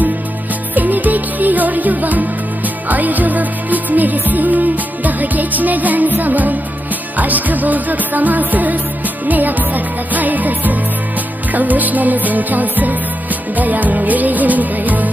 Evlisin Seni bekliyor yuvan Ayrılıp gitmelisin Daha geçmeden zaman. Aşkı bulduk zamansız Ne yapsak da faydasız. Kavuşmamız imkansız Dayan yüreğim dayan.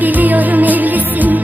Biliyorum evlisin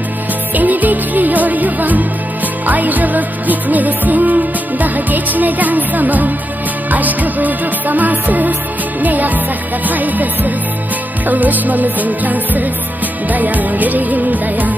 Seni bekliyor yuvan Ayrılıp gitmelisin Daha geçmeden zaman. Aşkı bulduk zamansız Ne yapsak da faydasız Kavuşmamız imkansız Dayan yüreğim dayan.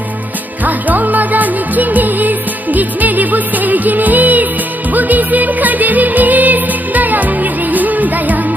Kahrolmadan ikimiz Gitmeli bu sevgimiz. Bu bizim kaderimiz. Dayan yüreğim dayan.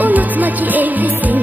Unutma ki evlisin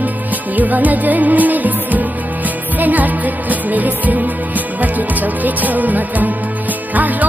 Yuvana dönmelisin. Sen artık gitmelisin Vakit çok geç olmadan. Kahrolmadan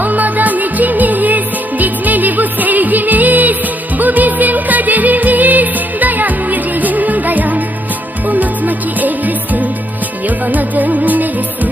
dönmelisin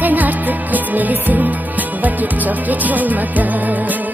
Sen artık gitmelisin. Vakit çok geç olmadan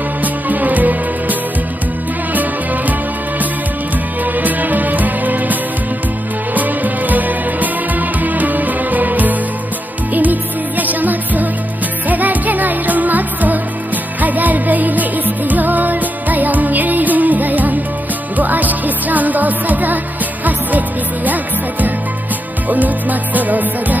Unutmak zor olsa da,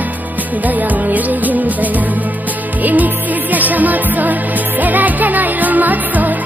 dayan yüreğim dayan. Ümitsiz yaşamak zor, severken ayrılmak zor.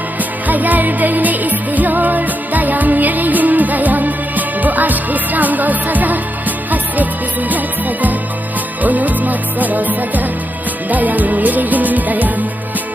Kader böyle istiyor, dayan yüreğim dayan. Bu aşk hüsran olsa da, hasret bizi yaksa da. Unutmak zor olsa da dayan yüreğim dayan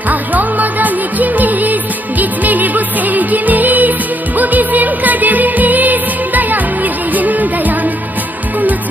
Kahrolmadan ikimiz gitmeli bu sevgimiz Bu bizim kaderimiz